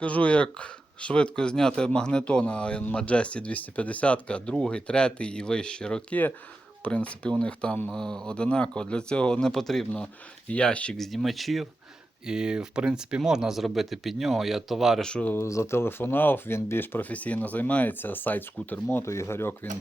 Кажу, як швидко зняти магнетона на Majesty 250, другий, третій і вищі роки. В принципі, у них там е, одинаково. Для цього не потрібно ящик знімачів. І, в принципі, можна зробити під нього. Я товаришу зателефонував, він більш професійно займається. Сайт Скутер Мото, Ігорьок, він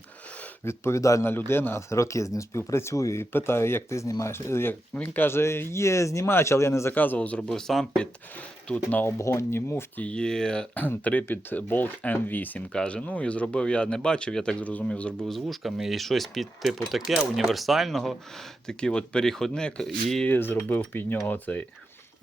відповідальна людина, роки з ним співпрацюю і питаю, як ти знімаєш. Як... Він каже, є знімач, але я не заказував, зробив сам під тут на обгонній муфті є три під болт N8. каже. Ну і зробив я не бачив, я так зрозумів, зробив з вушками і щось під типу таке універсального, такий от переходник, і зробив під нього цей.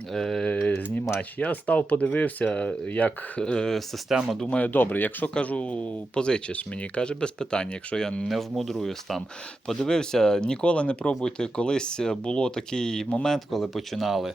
Е, знімач. Я став, подивився, як е, система. Думаю, добре, якщо кажу, позичиш мені, каже, без питань, якщо я не вмудрую сам. Подивився, ніколи не пробуйте. Колись було такий момент, коли починали.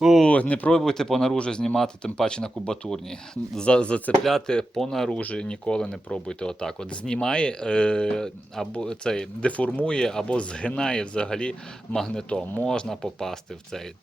О, не пробуйте по наружі знімати, тим паче на кубатурні. За, зацепляти по ніколи не пробуйте отак. От знімає е, або цей деформує, або згинає взагалі магнетом. Можна попасти в цей.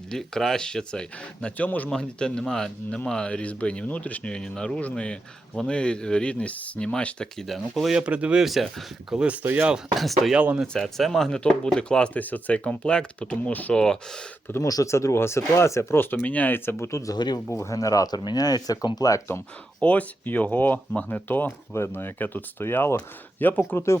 Краще цей. На цьому ж магніті немає нема різьби ні внутрішньої, ні наружної. Вони рідний знімач так іде. Ну, коли я придивився, коли стояв, стояло не це. Це магнетом буде кластись оцей комплект, тому що, тому що це друга ситуація. Просто міняється, бо тут згорів був генератор, міняється комплектом. Ось його магнето, видно, яке тут стояло. Я покрутив,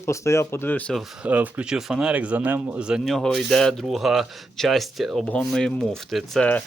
постояв, подивився, е, включив фонарик, за, ним, за нього йде друга часть обгонної муфти. Це,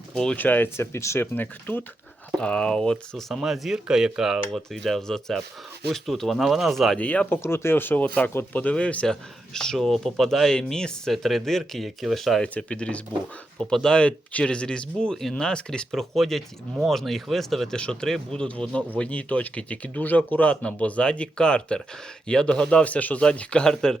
виходить, підшипник тут. А от сама зірка, яка от йде в зацеп, ось тут вона, вона ззаді. Я покрутив, що отак от подивився, що попадає місце, три дирки, які лишаються під різьбу, попадають через різьбу і наскрізь проходять, можна їх виставити, що три будуть в, одно, в одній точці, тільки дуже акуратно, бо ззаді картер. Я догадався, що ззаді картер,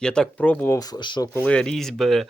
я так пробував, що коли різьби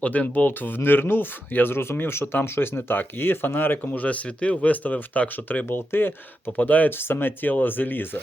один болт внирнув, я зрозумів, що там щось не так. І фонариком уже світив, виставив так, що три болти попадають в саме тіло заліза.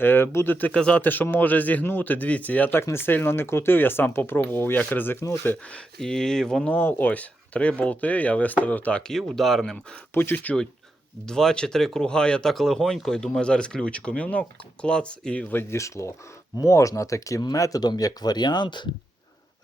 Е, Будете казати, що може зігнути. Дивіться, я так не сильно не крутив, я сам попробував як ризикнути. І воно ось. Три болти я виставив так, і ударним, по чуть-чуть. Два чи три круга я так легонько, і думаю, зараз ключиком. І воно клац і відійшло. Можна таким методом, як варіант.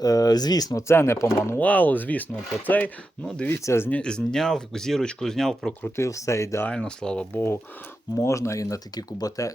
Е, звісно, це не по мануалу, звісно, по цей. Ну, дивіться, зняв, зірочку зняв, прокрутив, все ідеально, слава Богу. Можна і на такі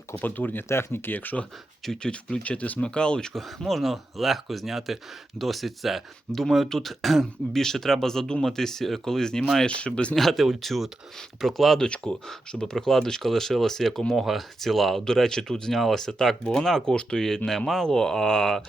кубатурні техніки, якщо чуть-чуть включити смикалочку, можна легко зняти досить це. Думаю, тут більше треба задуматись, е, коли знімаєш, щоб зняти оцю от прокладочку, щоб прокладочка лишилася якомога ціла. До речі, тут знялася так, бо вона коштує немало, а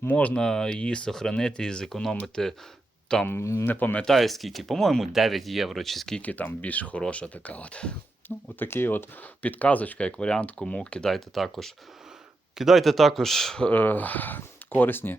можна її сохранити і зекономити. Там не пам'ятаю скільки, по-моєму, 9 євро чи скільки там більш хороша така от. Ну, отакий от підказочка, як варіант, кому кидайте також. Кидайте також е, корисні,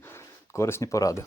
корисні поради.